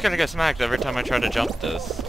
just gonna get smacked every time I try to jump this.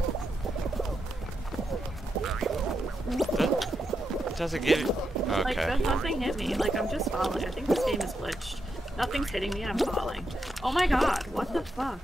It doesn't give you... Like, Okay. nothing hit me. Like, I'm just falling. I think this game is glitched. Nothing's hitting me I'm falling. Oh my god, what the fuck?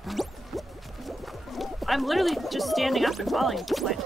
I'm literally just standing up and falling at this point.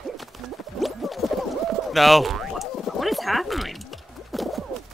No! What, what is happening?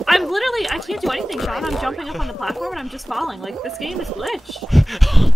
I'm literally, I can't do anything, Sean. I'm jumping up on the platform and I'm just falling. Like, this game is glitched.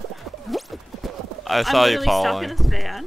I I'm saw you literally stuck falling. in a span.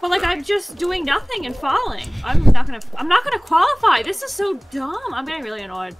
But like I'm just doing nothing and falling. I'm not gonna I'm not gonna qualify. This is so dumb. I'm getting really annoyed.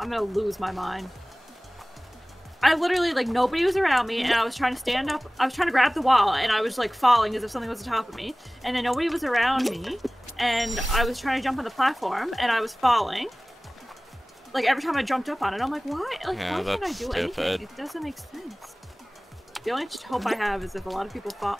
I'm gonna lose my mind. I literally like nobody was around me and I was trying to stand up I was trying to grab the wall and I was like falling as if something was on top of me. And then nobody was around me and I was trying to jump on the platform and I was falling. Like every time I jumped up on it, I'm like, why? Like Yeah, why can't I do stupid. anything? It doesn't make sense. The only hope I have is if a lot of people fall.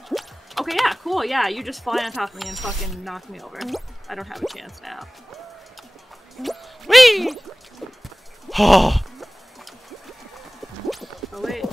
Okay, yeah, cool, yeah, you just fly on top of me and fucking knock me over. I don't have a chance now. Whee! Oh! Oh wait.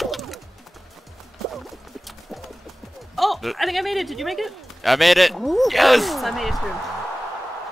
Oh, I think I made it. Did you make it? I made it! Yes! I made it too.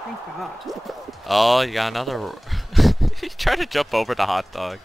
Thank God. Oh, you got another... you tried to jump over the hot dog.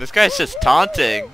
This guy's just taunting.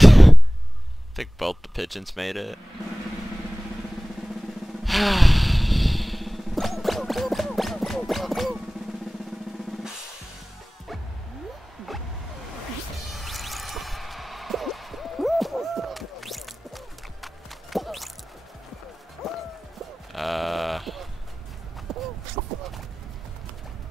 I think both the pigeons made it.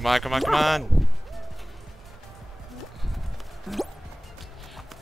Come on, come on, come on.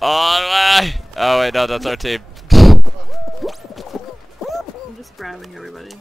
Oh, wait. oh wait, no, that's our team. I'm just grabbing everybody.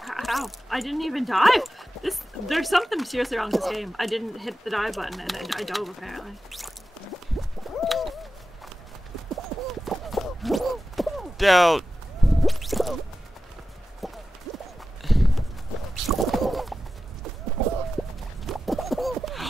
How? I didn't even dive. This there's something seriously wrong with this game. I didn't hit the dive button and I, I dove apparently. Don't.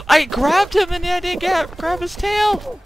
I grabbed him and I didn't get grab his tail.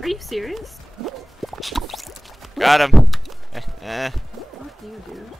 Are you serious? Got him. Eh, eh. Fuck you, dude.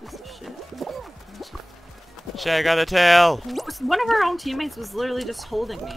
Piece of shit. Shit, I got a tail. One of our own teammates was literally just holding me.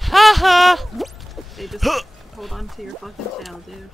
Ha ha. They just hold on to your fucking tail, dude.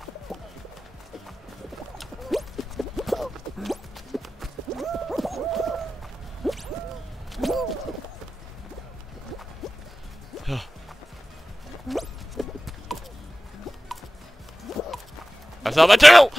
I saw my tail.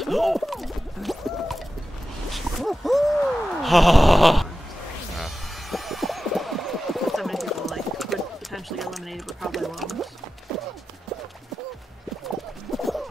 So many people like could potentially get eliminated, but probably won't.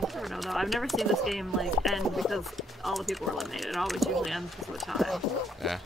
I never know though. I've never seen this game like end because all the people were eliminated. It always usually ends because of the time. yeah.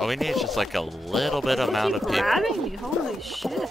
All we need is just like a little bit amount of people. grabbing me. Holy shit.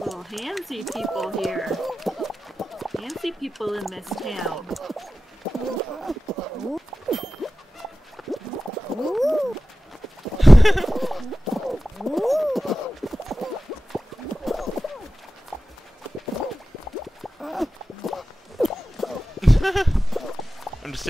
Little handsy people here. Handsy people in this town.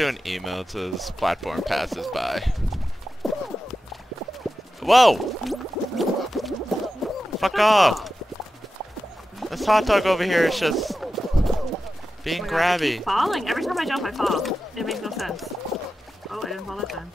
I'm just doing emotes as platform passes by. Whoa! Fuck off! This hot dog over here is just being Oh I keep grabby. falling. Every time I jump, I fall. It makes no sense. Oh, I didn't fall that time.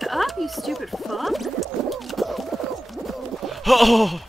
Shut up, you stupid fuck. Oh!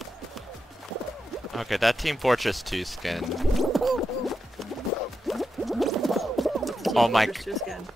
That Team Fortress 2 skin. Oh my Fortress 2 skin.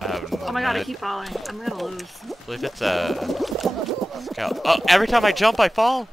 Oh my god, I keep falling. I'm gonna lose. I believe it's a Okay. Oh, every time I jump, I fall.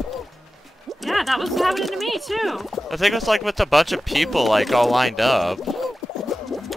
Yeah, that was happening to me too. I think it's like with a bunch of people like all lined up.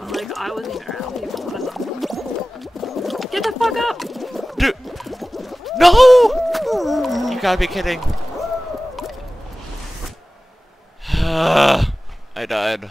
I'm like, I wasn't even around people. Get the fuck up! Dude. No! You gotta be kidding. I died.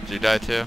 Did you die too?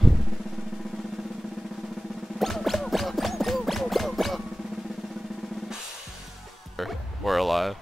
We're alive.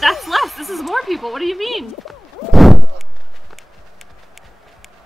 That's less. This is more people. What do you mean?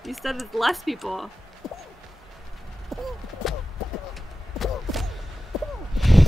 You said it's less people.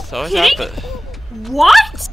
So is that the... What?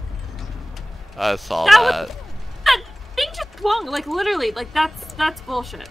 I saw That was- that. That thing just swung. Like literally. Like that's that's bullshit.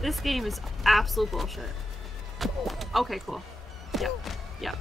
This game is absolute bullshit. Okay, cool. Yep. Yep.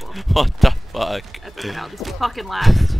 Cool. What the fuck? That's okay. I'll just fucking last.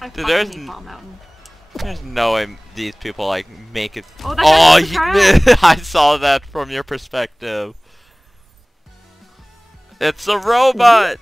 I Dude, there's hate n- Fall Mountain. There's no way these people like make it. Oh, that Oh, guy's in the you, I saw that from your perspective. It's a robot.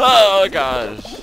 Oh gosh.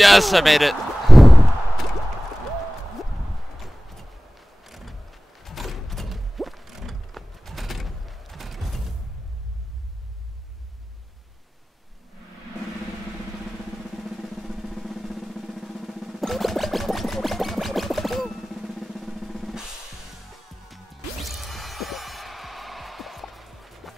Yes, I made it!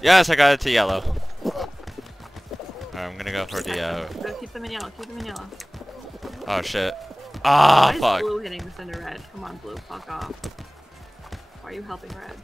Yes, I got it to yellow. Alright, I'm gonna go for the, uh... Keep them in yellow. Keep them in yellow. Oh, shit. Ah, Why fuck. blue hitting this into red? Come on, blue. Fuck off. Why are you helping red?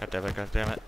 God damn it, god damn it.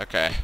Okay.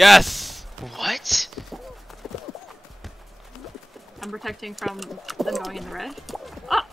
Yes! What? I'm protecting from them going in the red. Ah!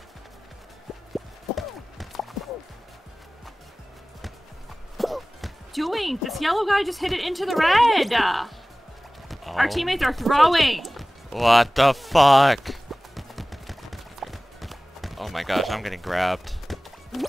Doing? This yellow guy just hit it into the red! Our Oh. teammates are throwing! What the fuck? Oh my gosh, I'm getting grabbed.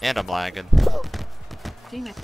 And I'm lagging. Damn it.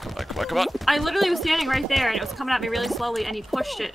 Come on, come on, come on. I literally was standing right there and it was coming at me really slowly and he pushed it.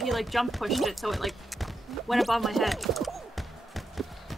He like jump pushed it so it like went above my head.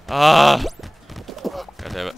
Ah! God damn it.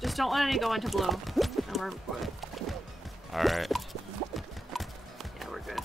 Just don't let any go into blue. And we're good. Alright. Yeah, we're good.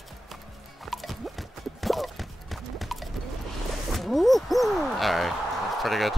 Alright. That's pretty good.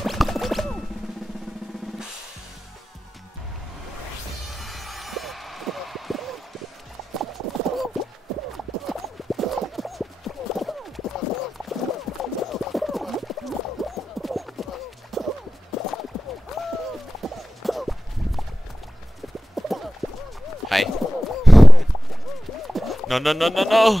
No, no, no, no!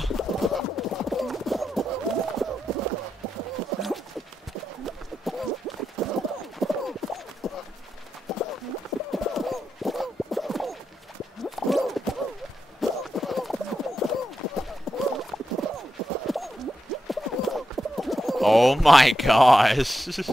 Oh my gosh!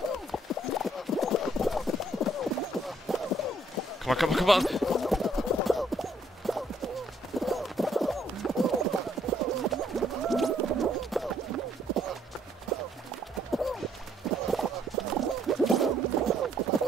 come on, come on, come on!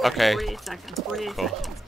Okay. 48 seconds. 48 Cool. seconds.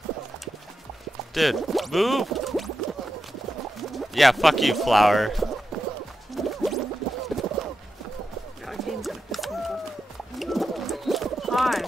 Dude, move! Yeah, fuck you, flower. God, game's gonna piss me off. Hi.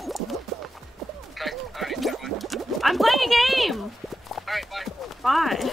Okay, alright, never mind. I'm playing a game! Alright, bye. Bye.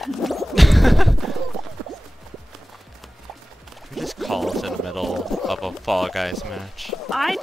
Just calls in the middle of a Fall Guys match? I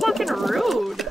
fucking rude.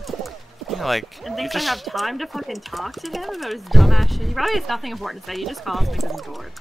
Yeah, like, And you thinks I have time to fucking talk to him about his dumbass shit. He probably has nothing important to say. He just calls me because he's bored.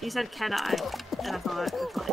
He said, can I? And I thought, that's what I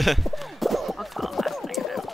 said. I'll call him back when I get out.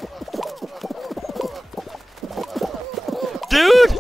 Dude!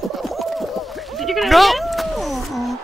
Did you get out No! again?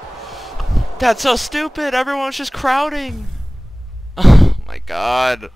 That's so stupid! Everyone's just crowding! Oh my god.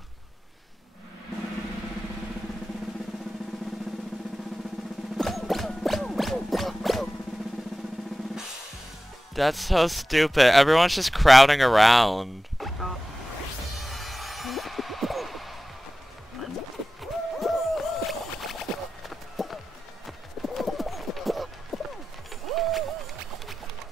That's so stupid. Everyone's just crowding around.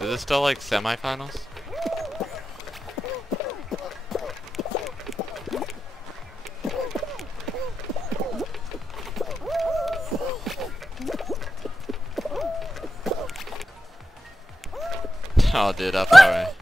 Is it still like semifinals? Oh, dude, up alright.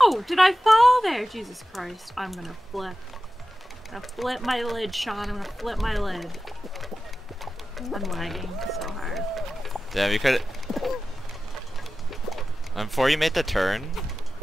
Oh, did I fall there? Jesus Christ. I'm gonna flip. I'm gonna flip my lid, Sean. I'm gonna flip my lid. I'm lagging so hard. Damn, you could. And before you made the turn.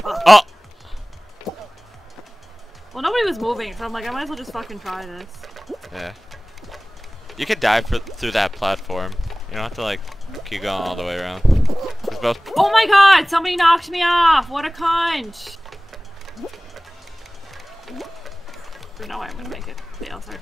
Oh. Oh! Well, nobody was moving, so I'm like, I might as well just fucking try this. Yeah. You could dive through that platform. You don't have to like keep going all the way around. Oh my god, somebody knocked me off! What a! There's no I'm gonna make it. Yeah, sorry.